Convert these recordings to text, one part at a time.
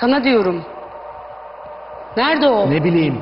Sana diyorum. Nerede o? Ne bileyim.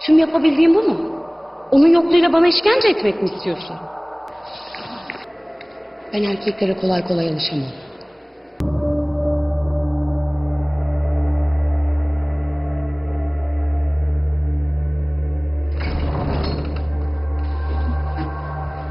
Tüm yapabildiğin bu mu? Onun yokluğuyla bana işkence etmek mi istiyorsun? Ben erkeklere kolay kolay alışamam.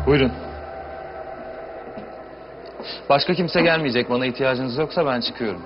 Buyurun. Başka kimse gelmeyecek. Bana ihtiyacınız yoksa ben çıkıyorum.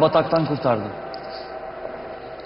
Bataktan kurtardı.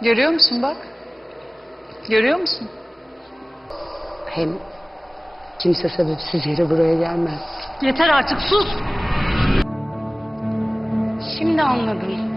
Görüyor musun bak? Görüyor musun? Hem kimse sebepsiz yere buraya gelmez. Yeter artık sus. Şimdi anladım.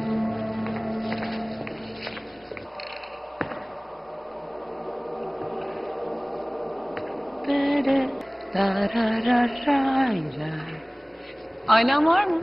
Aynan var mı?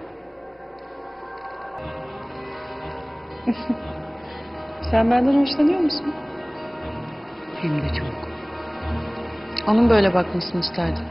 Sen benden hoşlanıyor musun? Hem de çok. Onun böyle bakmasını isterdim.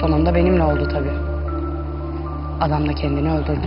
Sonunda benimle oldu tabii. Adam da kendini öldürdü.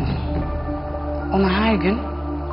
Ona her gün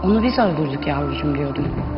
onu biz öldürdük yavrucuğum diyordum.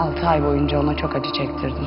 Altı ay boyunca ona çok acı çektirdim.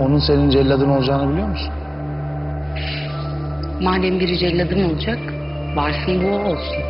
Onun senin celladın olacağını biliyor musun? Madem biri celladım olacak, varsın bu o olsun.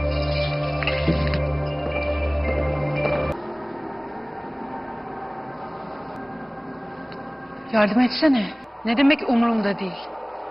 Yardım etsene. Ne demek umurumda değil.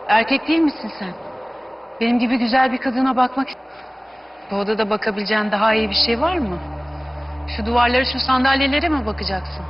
Erkek değil misin sen? Benim gibi güzel bir kadına bakmak... Bu odada bakabileceğin daha iyi bir şey var mı? Şu duvarlara, şu sandalyelere mi bakacaksın?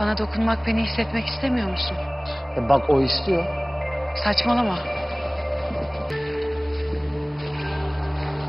Bana dokunmak, beni hissetmek istemiyor musun? E bak o istiyor. Saçmalama.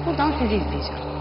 Buradan sizi izleyeceğim.